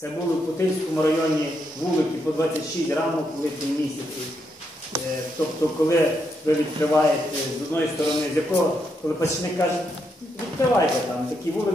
Це були в Путильському районі вулики по 26 ранок в липні місяці. Е, Тобто, коли ви відкриваєте з одної сторони, з якого, коли пасічник каже, відкривайте там такий вулик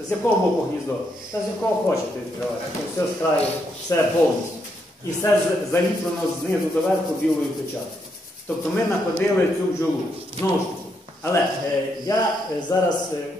з якого боку гніздо? Та з якого хочете відкривати. Все з краю, все повністю. І все заліплено знизу до верху білою печаткою. Тобто ми находили цю бджолу. Знову ж таки. Але е, я е, зараз е,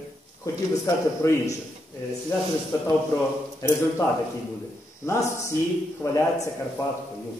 хотів би сказати про інше. Е, спитав про результат, який буде. Нас всі хваляться Карпаткою.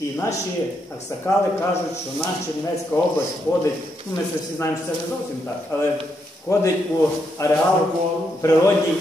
І наші аксакали кажуть, що наша Чернівецька область входить, ну ми всі знаємо, що це не зовсім так, але входить у ареал природній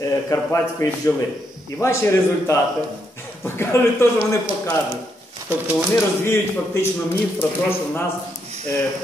е, карпатської бджоли. І ваші результати покажуть те, що вони покажуть. Тобто вони розвіють фактично міф про те, що в нас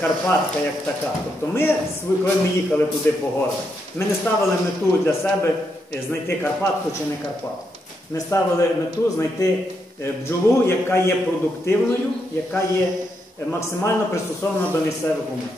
Карпатка як така. Тобто ми, коли ми їхали туди по горах, ми не ставили мету для себе е, знайти Карпатку чи не Карпатку. Ми ставили мету знайти е, бджолу, яка є продуктивною, яка є е, максимально пристосована до місцевих умов.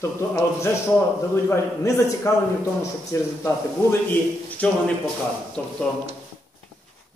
Тобто, а от вже що дадуть варі, ми зацікавлені в тому, щоб ці результати були і що вони покажуть. Тобто,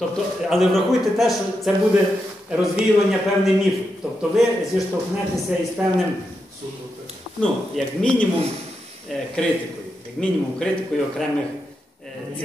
тобто, але врахуйте те, що це буде розвіювання певних міфів. Тобто ви зіштовхнетеся із певним, ну, як мінімум, е, критикою, як мінімум критикою окремих е,